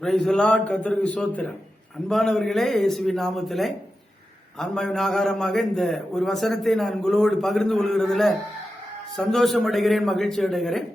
பிரைசலாட் கத்தருக்கு சோத்திரம் அன்பானவர்களே இயேசுவி நாமத்திலே ஆன்மாவின் ஆகாரமாக இந்த ஒரு வசனத்தை நான் உங்களோடு பகிர்ந்து கொள்கிறதுல சந்தோஷம் அடைகிறேன் மகிழ்ச்சி அடைகிறேன்.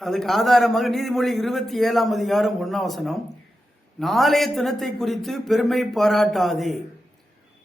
அதுக்கு ஆதாரமாக நீதிமொழி இருபத்தி ஏழாம் அதிகாரம் ஒன்னாம் வசனம் நாளைய தினத்தை குறித்து பெருமை பாராட்டாதே.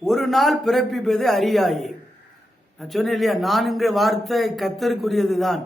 ஒரு நாள் பிறப்பிப்பது அறியாயே. நான் சொன்னேன் இல்லையா நான்கிற வார்த்தை கத்தருக்குரியது தான்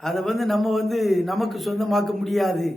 அதை வந்து நம்ம வந்து நமக்கு சொந்தமாக்க முடியாது.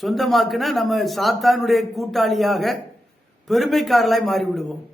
சொந்தமாக்குனா நம்ம சாத்தானுடைய கூட்டாளியாக பெருமைக்காரலாய் மாறிவிடுவோம்.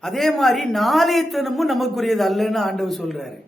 அதே மாதிரி நாளையத்தனமும் நமக்குரியது அல்லன்னு ஆண்டவர் சொல்றாரு.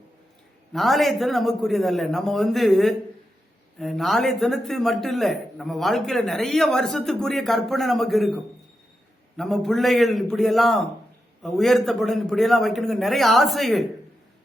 நாளையத்தனம் நமக்குரியது அல்ல. நம்ம வந்து நாளையத்தனத்து மட்டும் இல்லை நம்ம வாழ்க்கையில நிறைய வருஷத்துக்குரிய கற்பனை நமக்கு இருக்கும். நம்ம பிள்ளைகள் இப்படியெல்லாம் உயர்த்தப்படும் இப்படியெல்லாம் வைக்கணுங்க நிறைய ஆசைகள்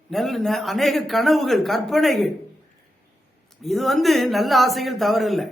நல்ல அநேக கனவுகள் கற்பனைகள். இது வந்து நல்ல ஆசைகள் தவறில்லை.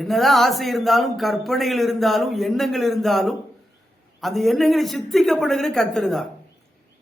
என்னதான் ஆசை இருந்தாலும் கற்பனைகள் இருந்தாலும் எண்ணங்கள் இருந்தாலும் அந்த எண்ணங்களை சித்திக்கப்படுகிற கத்தரு தான்.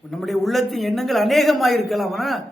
நம்முடைய உள்ளத்தின் எண்ணங்கள் அநேகமாக இருக்கலாம் ஆனால்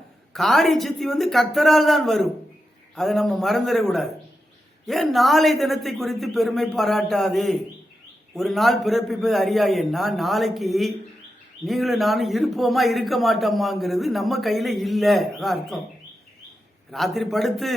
காரிய சித்தி வந்து கத்தரால் தான் வரும். அதை நம்ம மறந்துடக்கூடாது. ஏன் நாளை தினத்தை குறித்து பெருமை பாராட்டாதே? ஒரு நாள் பிறப்பிப்பது அறியாயன்னா நாளைக்கு நீங்களும் நானும் இருப்போமா இருக்க மாட்டோமாங்கிறது நம்ம கையில் இல்லை. அதான் அர்த்தம். ராத்திரி படுத்து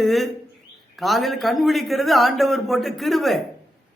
காலையில் கண் விழிக்கிறது ஆண்டவர் போட்ட கிருபை.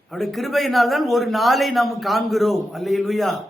அவருடைய கிருபையினால் தான் ஒரு நாளை நாம் காண்கிறோம். அல்லையிலுயா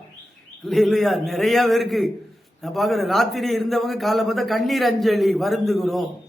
அல்லையிலுயா நிறைய பேருக்கு நான் பார்க்குறேன் ராத்திரி இருந்தவங்க காலை பார்த்தா கண்ணீர் அஞ்சலி வருந்துகிறோம்.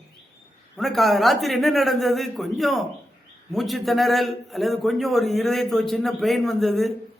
உனக்கு கா- ராத்திரி என்ன நடந்தது? கொஞ்சம் மூச்சு திணறல் அல்லது கொஞ்சம் ஒரு இருதயத்து சின்ன பெயின் வந்தது.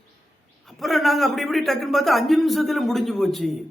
அப்புறம் நாங்கள் அப்படி இப்படி டக்குன்னு பார்த்தா அஞ்சு நிமிஷத்தில் முடிஞ்சு போச்சு.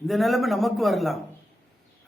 இந்த நிலைமை நமக்கு வரலாம்.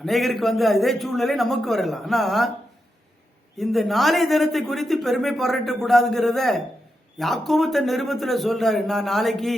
அநேகருக்கு வந்து அதே சூழ்நிலை நமக்கு வரலாம். ஆனால் இந்த நாளை தினத்தை குறித்து பெருமை பாராட்டக்கூடாதுங்கிறத யாக்கோபு தன் நிருபத்தில் சொல்றாரு. நான் நாளைக்கு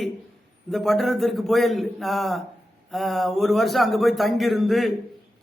இந்த பட்டணத்திற்கு போய் நான் ஒரு வருஷம் அங்கே போய் தங்கியிருந்து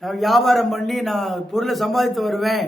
நான் வியாபாரம் பண்ணி நான் பொருளை சம்பாதித்து வருவேன்.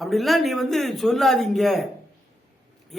அப்படிலாம் நீ வந்து சொல்லாதீங்க.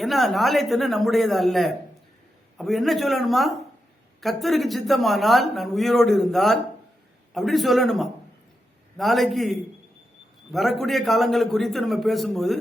ஏன்னா நாளை தினம் நம்முடையது அல்ல. அப்போ என்ன சொல்லணுமா? கத்தருக்கு சித்தமானால் நான் உயிரோடு இருந்தால் அப்படின்னு சொல்லணுமா? நாளைக்கு வரக்கூடிய காலங்களை குறித்து நம்ம பேசும்போது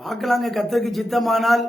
பார்க்கலாங்க கத்தருக்கு சித்தமானால்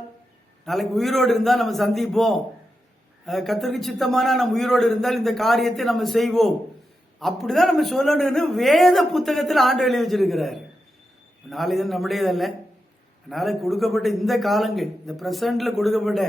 நாளைக்கு உயிரோடு இருந்தால் நம்ம சந்திப்போம். கத்தருக்கு சித்தமானால் நம்ம உயிரோடு இருந்தால் இந்த காரியத்தை நம்ம செய்வோம். அப்படிதான் நம்ம சொல்லணும்னு வேத புத்தகத்தில் ஆண்டு எழுதி வச்சிருக்கிறார். நாளை இது நம்முடையதல்ல. அதனால கொடுக்கப்பட்ட இந்த காலங்கள் இந்த பிரசன்ட்ல கொடுக்கப்பட்ட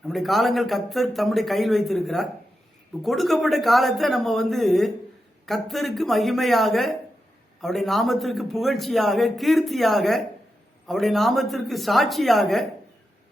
நம்முடைய காலங்கள் கத்தர் தம்முடைய கையில் வைத்திருக்கிறார். கொடுக்கப்பட்ட காலத்தை நம்ம வந்து கத்தருக்கு மகிமையாக அவருடைய நாமத்திற்கு புகழ்ச்சியாக கீர்த்தியாக அவருடைய நாமத்திற்கு சாட்சியாக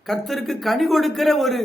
கர்த்தருக்கு கனி கொடுக்கிற ஒரு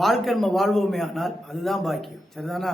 வாழ்க்கை நம்ம வாழ்வோமே ஆனால் அதுதான் பாக்கியம். சரிதானா?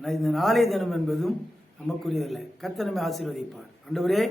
ஆனால் இந்த நாளைய தினம் என்பதும் நமக்குரியதில்லை. கர்த்தர் நம்மை ஆசீர்வதிப்பார். அண்டவரே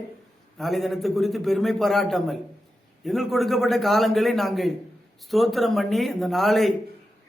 நாளைய தினத்தை குறித்து பெருமை பாராட்டாமல் எங்கள் கொடுக்கப்பட்ட காலங்களை நாங்கள் ஸ்தோத்திரம் பண்ணி அந்த நாளை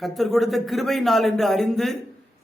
கத்தர் கொடுத்த கிருபை நாள் என்று அறிந்து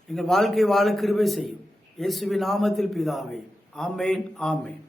எங்கள் வாழ்க்கை வாழ கிருபை செய்யும். இயேசுவின் நாமத்தில் பிதாவே. ஆமேன் ஆமேன்.